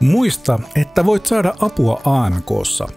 Muista, että voit saada apua AMKssa.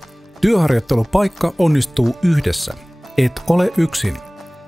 Työharjoittelupaikka onnistuu yhdessä. Et ole yksin.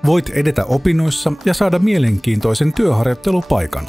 Voit edetä opinnoissa ja saada mielenkiintoisen työharjoittelupaikan.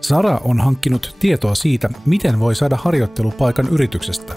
Sara on hankkinut tietoa siitä, miten voi saada harjoittelupaikan yrityksestä.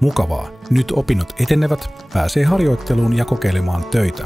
Mukavaa, nyt opinnot etenevät, pääsee harjoitteluun ja kokeilemaan töitä.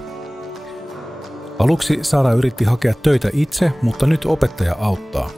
Aluksi Sara yritti hakea töitä itse, mutta nyt opettaja auttaa.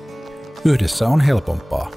Yhdessä on helpompaa.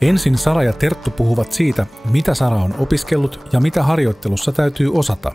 Ensin Sara ja Terttu puhuvat siitä, mitä Sara on opiskellut ja mitä harjoittelussa täytyy osata.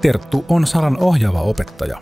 Terttu on Saran ohjaava opettaja.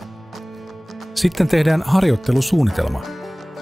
Sitten tehdään harjoittelusuunnitelma.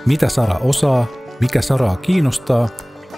Mitä Sara osaa, mikä Saraa kiinnostaa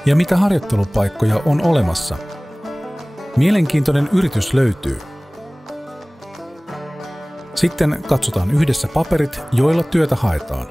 ja mitä harjoittelupaikkoja on olemassa. Mielenkiintoinen yritys löytyy. Sitten katsotaan yhdessä paperit, joilla työtä haetaan.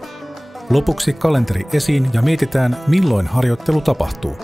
Lopuksi kalenteri esiin ja mietitään, milloin harjoittelu tapahtuu.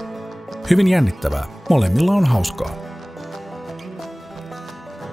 Hyvin jännittävää, molemmilla on hauskaa.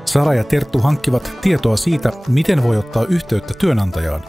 Sara ja Terttu hankkivat tietoa siitä, miten voi ottaa yhteyttä työnantajaan.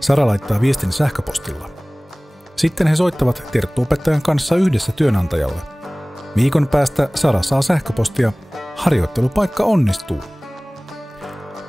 Sara laittaa viestin sähköpostilla. Sitten he soittavat Terttu-opettajan kanssa yhdessä työnantajalle. Viikon päästä Sara saa sähköpostia. Harjoittelupaikka onnistuu.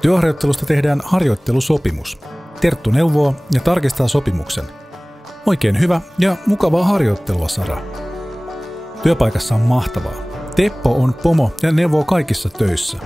Työharjoittelusta tehdään harjoittelusopimus. Terttu neuvoo ja tarkistaa sopimuksen. Oikein hyvä ja mukavaa harjoittelua, Sara. Työpaikassa on mahtavaa. Teppo on pomo ja neuvoo kaikissa töissä.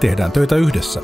Tehdään töitä yhdessä.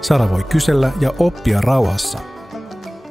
Sara voi kysellä ja oppia rauhassa.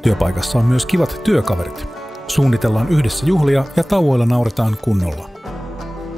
Työpaikassa on myös kivat työkaverit. Suunnitellaan yhdessä juhlia ja tauoilla nauretaan kunnolla.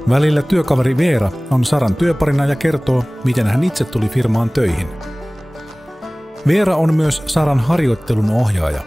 Välillä työkaveri Veera on Saran työparina ja kertoo, miten hän itse tuli firmaan töihin – Veera on myös Saran harjoittelun ohjaaja.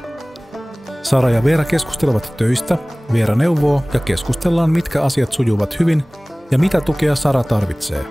Sara ja Veera keskustelevat töistä, Veera neuvoo ja keskustellaan mitkä asiat sujuvat hyvin ja mitä tukea Sara tarvitsee.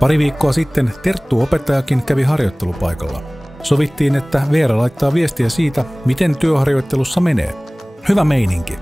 Pari viikkoa sitten Terttu opettajakin kävi harjoittelupaikalla. Sovittiin, että Veera laittaa viestiä siitä, miten työharjoittelussa menee. Hyvä meininki.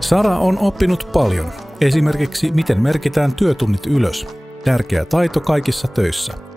Sara on oppinut paljon, esimerkiksi miten merkitään työtunnit ylös. Tärkeä taito kaikissa töissä –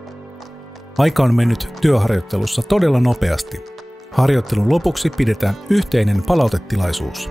Aika on mennyt työharjoittelussa todella nopeasti. Harjoittelun lopuksi pidetään yhteinen palautetilaisuus.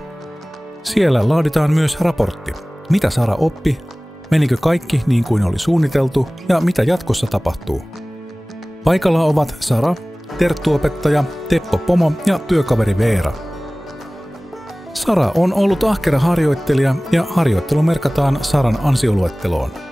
Siellä laaditaan myös raportti. Mitä Sara oppi, menikö kaikki niin kuin oli suunniteltu ja mitä jatkossa tapahtuu. Paikalla ovat Sara, Terttuopettaja, Teppo Pomo ja työkaveri Veera. Sara on ollut ahkera harjoittelija ja harjoittelu merkataan Saran ansioluetteloon.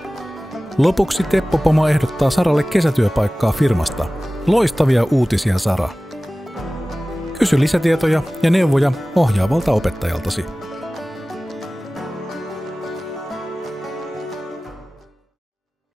Lopuksi Teppo Pomo ehdottaa Saralle kesätyöpaikkaa firmasta. Loistavia uutisia, Sara. Kysy lisätietoja ja neuvoja ohjaavalta opettajaltasi.